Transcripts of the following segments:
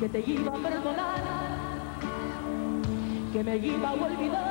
que te iba a perdonar, que me iba a olvidar.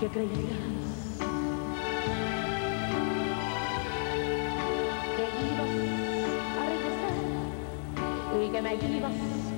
que creías que ibas a regresar y que me ibas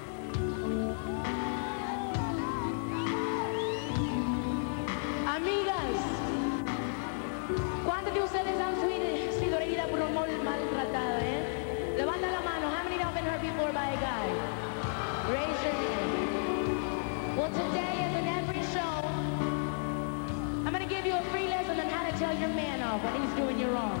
A man off when he's doing you wrong.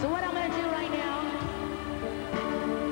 So what I'm going to do right now,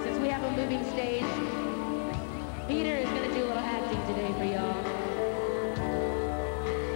since we have a moving stage, Peter is going to do a little acting today for y'all.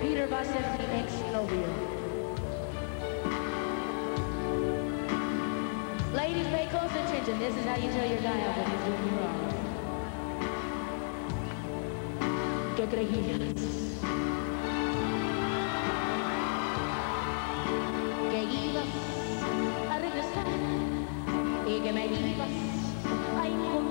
Peter Vasetti ex novio. Ladies, pay close attention. This is how you tell your guy off when he's doing you wrong. que creías.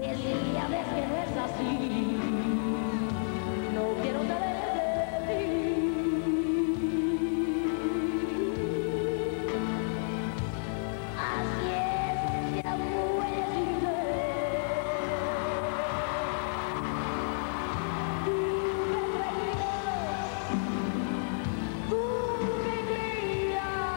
Pues diría, ves que no es así.